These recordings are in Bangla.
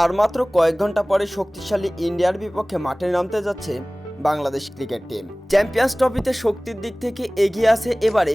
আর মাত্র কয়েক ঘণ্টা পরে শক্তিশালী ইন্ডিয়ার বিপক্ষে মাঠে নামতে যাচ্ছে বাংলাদেশ ক্রিকেট টিম। চ্যাম্পিয়ন্স ট্রফিতে শক্তির দিক থেকে এগিয়ে আছে এবারে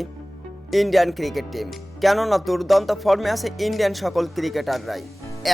ইন্ডিয়ান ক্রিকেট টিম। কেননা দুর্দান্ত ফর্মে আছে ইন্ডিয়ান সকল ক্রিকেটাররাই।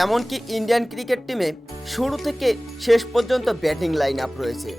এমনকি ইন্ডিয়ান ক্রিকেট টিমে শুরু থেকে শেষ পর্যন্ত ব্যাটিং লাইন আপ রয়েছে।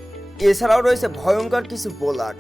এছাড়াও রয়েছে ভয়ঙ্কর কিছু বোলার,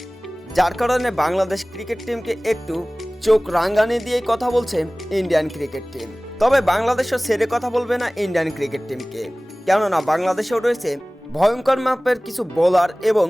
যার কারণে বাংলাদেশ ক্রিকেট টিমকে একটু চোখ রাঙ্গানি দিয়েই কথা বলছে ইন্ডিয়ান ক্রিকেট টিম। তবে বাংলাদেশও ছেড়ে কথা বলবে না ইন্ডিয়ান ক্রিকেট টিমকে। কেননা বাংলাদেশেও রয়েছে ভয়ঙ্কর মাপের কিছু বোলার এবং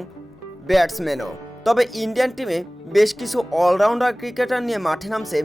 ব্যাটসম্যানও। তবে ইন্ডিয়ান টিমে বেশ কিছু অলরাউন্ডার ক্রিকেটার নিয়ে মাঠে নামছে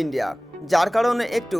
ইন্ডিয়া, যার কারণে একটু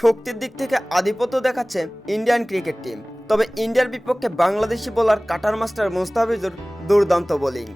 শক্তির দিক থেকে আধিপত্য দেখাচ্ছে ইন্ডিয়ান ক্রিকেট টিম। তবে ইন্ডিয়ার বিপক্ষে Bangladeshi bowler cutter master Mustafizur দুর্দান্ত বোলিং।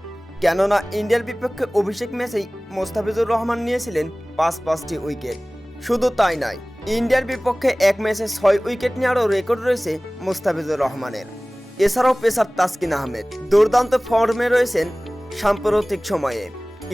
কেননা ইন্ডিয়ার বিপক্ষে অভিষেক ম্যাচেই মোস্তাফিজুর রহমান নিয়েছিলেন পাঁচ পাঁচটি উইকেট। শুধু তাই নয়, ইন্ডিয়ার বিপক্ষে এক ম্যাচে ছয় উইকেট নেওয়ারও রেকর্ড রয়েছে মোস্তাফিজুর রহমানের। এছাড়াও পেসার তাসকিন আহমেদ দুর্দান্ত ফর্মে রয়েছেন সাম্প্রতিক সময়ে।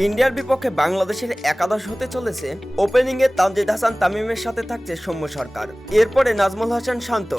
ইন্ডিয়ার বিপক্ষে বাংলাদেশের একাদশ হতে চলেছে ওপেনিংয়ে তানজিদ হাসান তামিমের সাথে থাকছে সৌম্য সরকার। এরপরে নাজমুল হাসান শান্ত।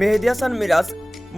মেহেদি হাসান মিরাজ,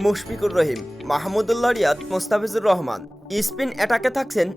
মুশফিকুর রহিম, মাহমুদুল্লাহ রিয়াদ, মোস্তাফিজুর রহমান। স্পিন অ্যাটাকে থাকছেন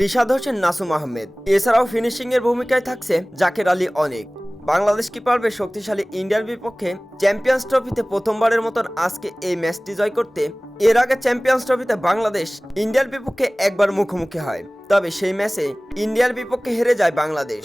রিশাদ হোসেন নাসুম আহমেদ। এছাড়াও ফিনিশিংয়ের ভূমিকায় থাকছে জাকের আলী অনেক। বাংলাদেশ কি পারবে শক্তিশালী ইন্ডিয়ার বিপক্ষে চ্যাম্পিয়ন্স ট্রফিতে প্রথমবারের মতন আজকে এই ম্যাচটি জয় করতে, এর আগে চ্যাম্পিয়ন্স ট্রফিতে বাংলাদেশ ইন্ডিয়ার বিপক্ষে একবার মুখোমুখি হয়। তবে সেই ম্যাচে ইন্ডিয়ার বিপক্ষে হেরে যায় বাংলাদেশ।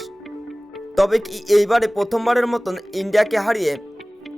তবে কি এইবারে প্রথমবারের মতন ইন্ডিয়াকে হারিয়ে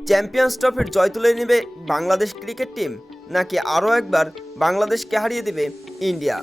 চ্যাম্পিয়ন্স ট্রফির জয় তুলে নেবে বাংলাদেশ ক্রিকেট টিম, নাকি আরও একবার বাংলাদেশকে হারিয়ে দেবে ইন্ডিয়া?